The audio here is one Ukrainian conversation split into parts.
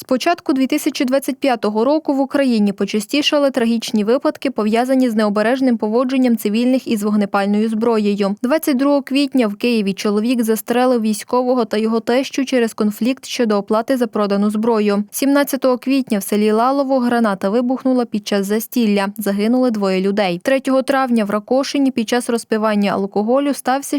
З початку 2025 року в Україні почастішали трагічні випадки, пов'язані з необережним поводженням цивільних із вогнепальною зброєю. 22 квітня в Києві чоловік застрелив військового та його тещу через конфлікт щодо оплати за продану зброю. 17 квітня в селі Лалово граната вибухнула під час застілля. Загинули двоє людей. 3 травня в Ракошині під час розпивання алкоголю стався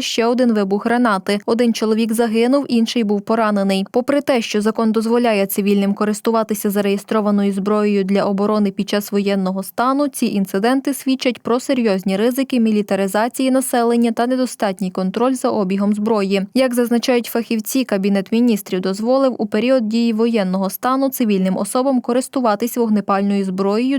ще один вибух гранати. Один чоловік загинув, інший був поранений. Попри те, що закон дозволяє цивільним користуватися зареєстрованою зброєю для оборони під час воєнного стану, ці інциденти свідчать про серйозні ризики мілітаризації населення та недостатній контроль за обігом зброї. Як зазначають фахівці, кабінет міністрів дозволив у період дії воєнного стану цивільним особам користуватись вогнепальною зброєю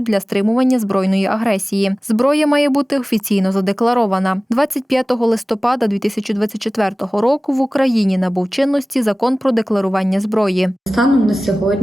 для стримування збройної агресії. Зброя має бути офіційно задекларована. 25 листопада 2024 року в Україні набув чинності закон про декларування зброї. Станом на сьогодні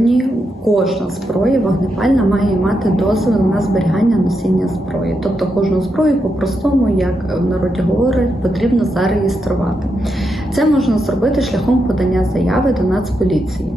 кожна зброя вогнепальна має мати дозвіл на зберігання носіння зброї. Тобто кожну зброю по-простому, як в народі говорять, потрібно зареєструвати. Це можна зробити шляхом подання заяви до Нацполіції.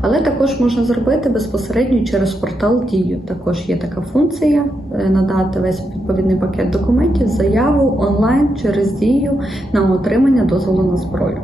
Але також можна зробити безпосередньо через портал Дію. Також є така функція е, надати весь відповідний пакет документів, заяву онлайн через дію на отримання дозволу на зброю.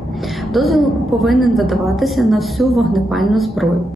Дозвіл повинен видаватися на всю вогнепальну зброю.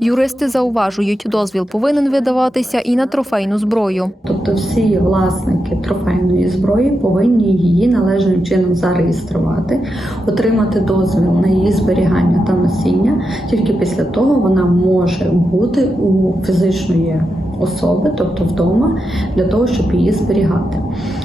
Юристи зауважують, дозвіл повинен видаватися і на трофейну зброю. Тобто всі власники трофейної зброї повинні її належним чином зареєструвати, отримати дозвіл на її зберігання та носіння. Тільки після того вона може бути у фізичної особи, тобто вдома, для того, щоб її зберігати.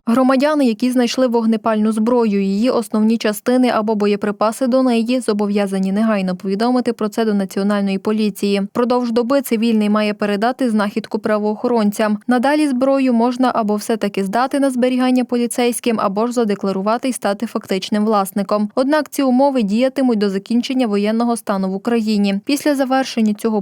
Громадяни, які знайшли вогнепальну зброю, її основні частини або боєприпаси до неї, зобов'язані негайно повідомити про це до національної поліції. Продовж доби цивільний має передати знахідку правоохоронцям. Надалі зброю можна або все-таки здати на зберігання поліцейським, або ж задекларувати і стати фактичним власником. Однак ці умови діятимуть до закінчення воєнного стану в Україні. Після завершення цього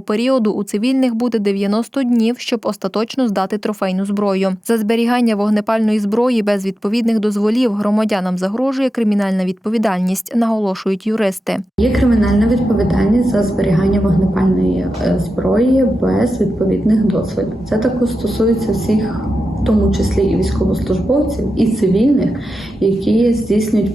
періоду у цивільних буде 90 днів, щоб остаточно здати трофейну зброю. За зберігання вогнепальної зброї без відповідних дозволів громадянам загрожує кримінальна відповідальність, наголошують юристи. Є кримінальна відповідальність за зберігання вогнепальної е, зброї без відповідних дозволів. Це також стосується всіх. В тому числі і військовослужбовців, і цивільних, які здійснюють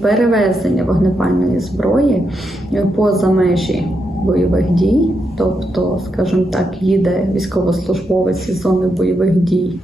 перевезення вогнепальної зброї е, поза межі бойових дій, тобто, скажімо так, їде військовослужбовець із зони бойових дій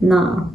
на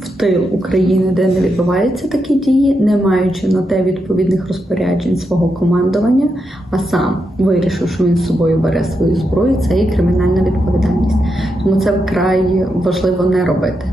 в тил України, де не відбуваються такі дії, не маючи на те відповідних розпоряджень свого командування, а сам вирішив, що він з собою бере свою зброю, це і кримінальна відповідальність. Тому це вкрай важливо не робити.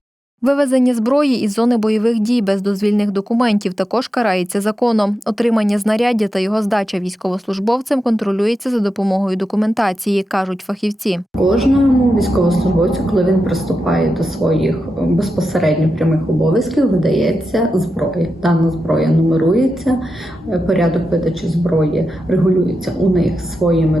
Вивезення зброї із зони бойових дій без дозвільних документів також карається законом. Отримання знаряддя та його здача військовослужбовцям контролюється за допомогою документації, кажуть фахівці. Кожному військовослужбовцю, коли він приступає до своїх е, безпосередньо прямих обов'язків, видається зброя. Дана зброя нумерується, е, порядок видачі зброї регулюється у них своїми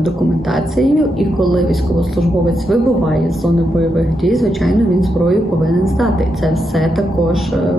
документацією. І коли військовослужбовець вибуває з зони бойових дій, звичайно, він зброю повинен здати. Це все також е,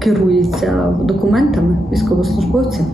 керується документами військовослужбовців.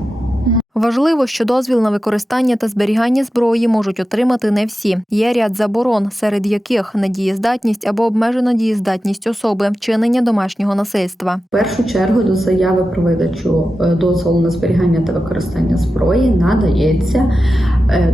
Важливо, що дозвіл на використання та зберігання зброї можуть отримати не всі. Є ряд заборон, серед яких недієздатність або обмежена дієздатність особи, вчинення домашнього насильства. В першу чергу до заяви про видачу е, дозволу на зберігання та використання зброї надається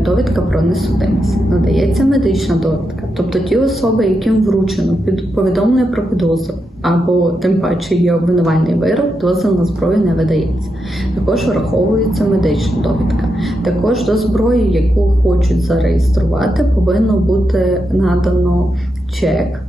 довідка про несудимість, надається медична довідка, тобто ті особи, яким вручено під повідомлення про підозру. Або тим паче є обвинувальний вирок, дозвіл на зброю не видається. Також враховується медична довідка. Також до зброї, яку хочуть зареєструвати, повинно бути надано чек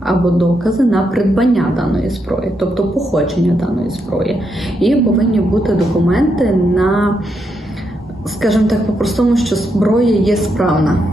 або докази на придбання даної зброї, тобто походження даної зброї. І повинні бути документи на, скажімо так, по-простому, що зброя є справна.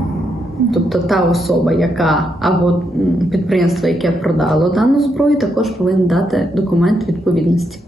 Тобто та особа, яка або підприємство, яке продало дану зброю, також повинен дати документ відповідності.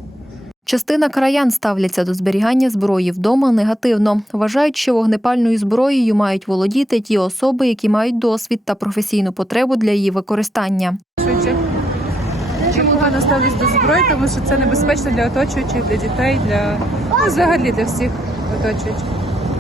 Частина краян ставляться до зберігання зброї вдома негативно. Вважають, що вогнепальною зброєю мають володіти ті особи, які мають досвід та професійну потребу для її використання. швидше. Я погано ставлюсь до зброї, тому що це небезпечно для оточуючих, для дітей, для ну, взагалі для всіх оточуючих.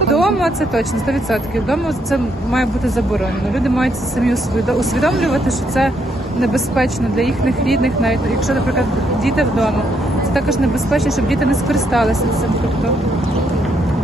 Вдома це точно 100%. Вдома це має бути заборонено. Люди мають це самі усвідо- усвідомлювати, що це небезпечно для їхніх рідних, навіть якщо, наприклад, діти вдома. Це також небезпечно, щоб діти не скористалися цим. Тобто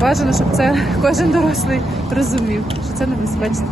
бажано, щоб це кожен дорослий розумів, що це небезпечно.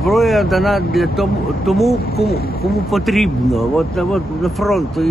Зброя дана для тому, тому кому, кому потрібно. От, от на фронту,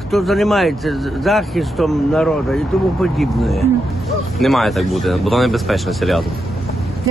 хто займається захистом народу і тому подібне. Не має так бути, бо то небезпечно серйозно.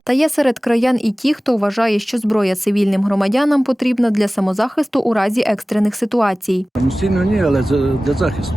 Та є серед краян і ті, хто вважає, що зброя цивільним громадянам потрібна для самозахисту у разі екстрених ситуацій. Самостійно ні, але для захисту.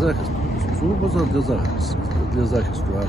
Захист. Служба за- для захисту. Для захисту. А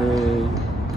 е,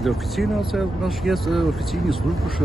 для офіційного це в нас є е, офіційні служби, що,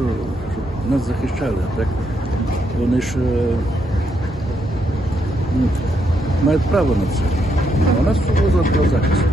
що нас захищали. Так? Вони ж е, мають право на це. А у нас служба за- для захисту.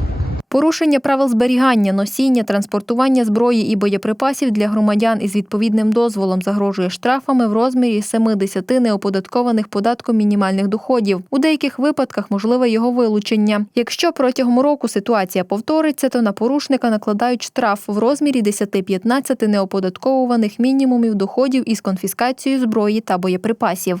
Порушення правил зберігання, носіння, транспортування зброї і боєприпасів для громадян із відповідним дозволом загрожує штрафами в розмірі 70 неоподаткованих податком мінімальних доходів. У деяких випадках можливе його вилучення. Якщо протягом року ситуація повториться, то на порушника накладають штраф в розмірі 10-15 неоподатковуваних мінімумів доходів із конфіскацією зброї та боєприпасів.